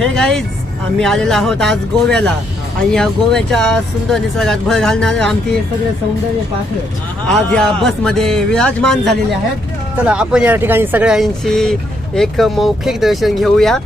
हे गाईज आम्ही आलेलो आहोत आज गोव्याला. आणि या गोव्याच्या सुंदर निसर्गात भर घालणारे आमचे सगळे सौंदर्य पात्र आज या बसमध्ये विराजमान झालेले आहेत. चला आपण या ठिकाणी सगळ्यांची एक मौखिक दर्शन घेऊया.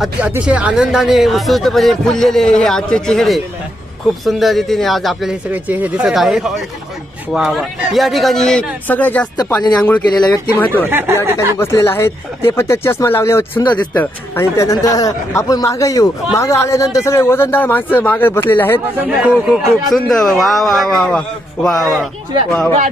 अति अतिशय आनंदाने उत्सुकपणे फुललेले हे आजचे चेहरे. खूप सुंदर रीतीने आज आपल्याला हे सगळे चेहरे दिसत आहेत. वा वा. या ठिकाणी सगळ्यात जास्त पाण्याने आंघोळ केलेलं व्यक्तिमत्व या ठिकाणी बसलेलं आहेत. ते फक्त चष्मा लावल्यावर सुंदर दिसतं. आणि त्यानंतर आपण मागं येऊ. मागं आल्यानंतर सगळे वजनदार माणसं मागे बसलेले आहेत. खूप खूप खूप सुंदर. वा वा वा वा वा वा वा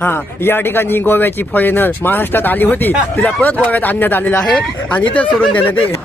हा या ठिकाणी गोव्याची फॉरेनर महाराष्ट्रात आली होती. तिला परत गोव्यात आणण्यात आलेलं आहे. आणि इथं सोडून देण्यात येईल.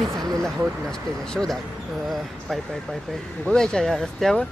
आम्ही चाललेलो आहोत नाश्त्याच्या शोधात पाय पाय पाय पाय गोव्याच्या या रस्त्यावर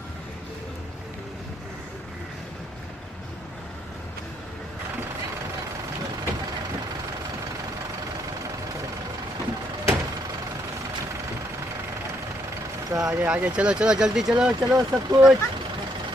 आगे आगे चलो चलो जल्दी चलो चलो सब कुछ.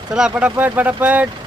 चला पटापट पटापट.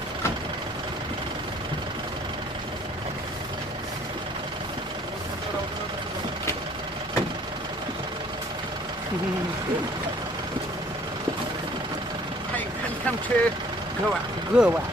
hey, can come to go out. Go out.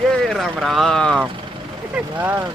Yeah, Ram Ram. Yeah.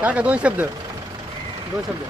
काका दोन à, दोन शब्द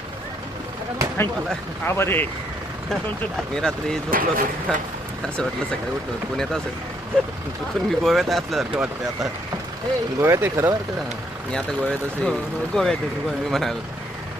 थँक्यू आभार मी रात्री झोपलो होतो असं वाटलं सकाळी उठलो. पुण्यात असं चुकून मी गोव्यात असल्यासारखं वाटतंय आता. गोव्यात आहे खरं वाटतं मी आता गोव्यातच हो, आहे. हो, गोव्यात गोव्यात. मी म्हणाल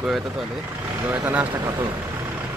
गोव्यातच आले गोव्याचा नाश्ता खातो.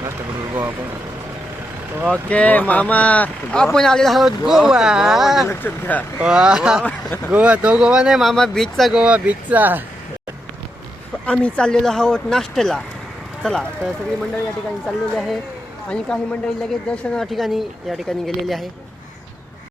नाश्ता करून गोवा पण ओके मामा. आपण आलेलो आहोत गोवा गोवा. लक्षात घ्या. वा. गोवा तो गोवा नाही मामा. बीचचा गोवा बीचचा. आम्ही चाललेलो आहोत नाश्त्याला. चला तर सगळी मंडळी या ठिकाणी चाललेली आहे. आणि काही मंडळी लगेच दर्शना ठिकाणी या ठिकाणी गेलेली आहे.